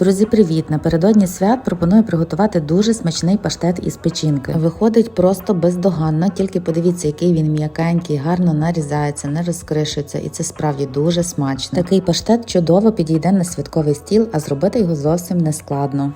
Друзі, привіт! Напередодні свят пропоную приготувати дуже смачний паштет із печінки. Виходить просто бездоганно, тільки подивіться, який він м'якенький, гарно нарізається, не розкришується, і це справді дуже смачно. Такий паштет чудово підійде на святковий стіл, а зробити його зовсім не складно.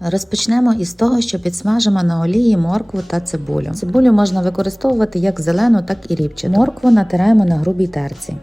Розпочнемо із того, що підсмажимо на олії моркву та цибулю. Цибулю можна використовувати як зелену, так і рібчату. Моркву натираємо на грубій терці.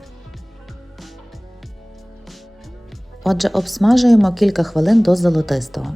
Отже, обсмажуємо кілька хвилин до золотистого.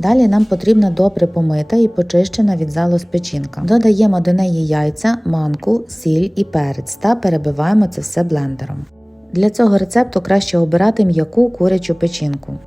Далі нам потрібна добре помита і почищена від залоз печінка. Додаємо до неї яйця, манку, сіль і перець та перебиваємо це все блендером. Для цього рецепту краще обирати м'яку курячу печінку.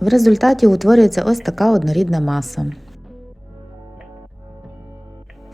В результаті утворюється ось така однорідна маса.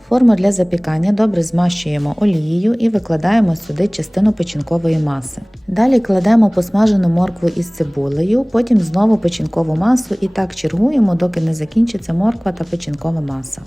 Форму для запікання добре змащуємо олією і викладаємо сюди частину печінкової маси. Далі кладемо посмажену моркву із цибулею, потім знову печінкову масу і так чергуємо, доки не закінчиться морква та печінкова маса.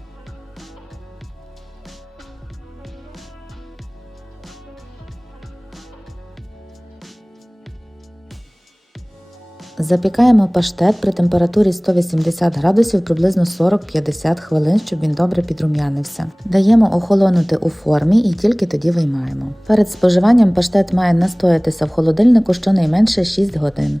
Запікаємо паштет при температурі 180 градусів приблизно 40-50 хвилин, щоб він добре підрум'янився. Даємо охолонути у формі і тільки тоді виймаємо. Перед споживанням паштет має настоятися в холодильнику щонайменше 6 годин.